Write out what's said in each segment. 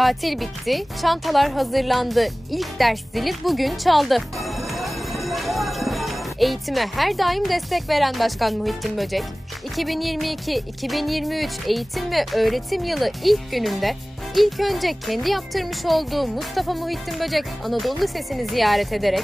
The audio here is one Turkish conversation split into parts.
Tatil bitti, çantalar hazırlandı. İlk ders zili bugün çaldı. Eğitime her daim destek veren Başkan Muhittin Böcek, 2022-2023 eğitim ve öğretim yılı ilk gününde ilk önce kendi yaptırmış olduğu Mustafa Muhittin Böcek Anadolu Lisesi'ni ziyaret ederek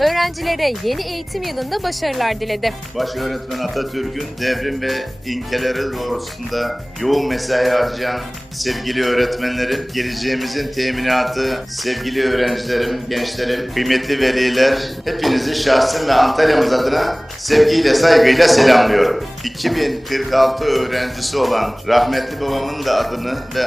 öğrencilere yeni eğitim yılında başarılar diledi. Baş öğretmen Atatürk'ün devrim ve ilkeleri doğrultusunda yoğun mesai harcayan sevgili öğretmenlerim, geleceğimizin teminatı, sevgili öğrencilerim, gençlerim, kıymetli veliler, hepinizi şahsım ve Antalya'mız adına sevgiyle, saygıyla selamlıyorum. 2046 öğrencisi olan rahmetli babamın da adını ve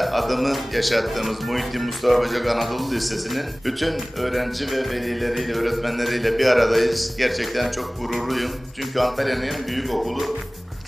adımı yaşattığımız Muhittin Mustafa Böcek Anadolu Lisesi'nin bütün öğrenci ve velileriyle, öğretmenleriyle bir aradayız. Gerçekten çok gururluyum. Çünkü Antalya'nın en büyük okulu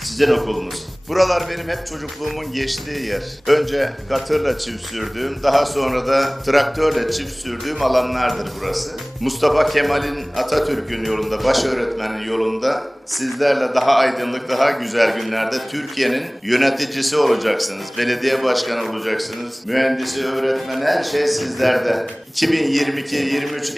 sizin okulunuz. Buralar benim hep çocukluğumun geçtiği yer. Önce katırla çift sürdüğüm, daha sonra da traktörle çift sürdüğüm alanlardır burası. Mustafa Kemal'in Atatürk'ün yolunda, baş öğretmenin yolunda sizlerle daha aydınlık, daha güzel günlerde Türkiye'nin yöneticisi olacaksınız. Belediye başkanı olacaksınız. Mühendisi, öğretmen her şey sizlerde. 2022-23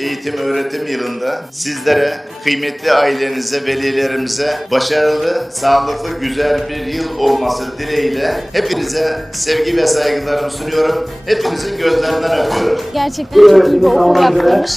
eğitim öğretim yılında sizlere, kıymetli ailenize, velilerimize başarılı, sağlıklı, güzel bir yıl olması dileğiyle hepinize sevgi ve saygılarımı sunuyorum. Hepinizin gözlerinden öpüyorum. Gerçekten çok iyi bir okul yaptırmış.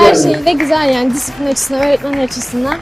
Her şeyiyle güzel yani disiplin açısından, öğretmen açısından.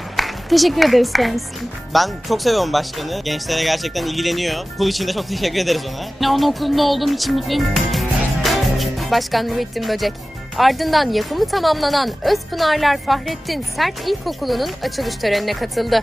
Teşekkür ederiz kendisine. Ben çok seviyorum başkanı. Gençlere gerçekten ilgileniyor. Okul için de çok teşekkür ederiz ona. Onun okulunda olduğum için mutluyum. Başkan Muhittin Böcek. Ardından yapımı tamamlanan Özpınarlar Fahrettin Sert İlkokulu'nun açılış törenine katıldı.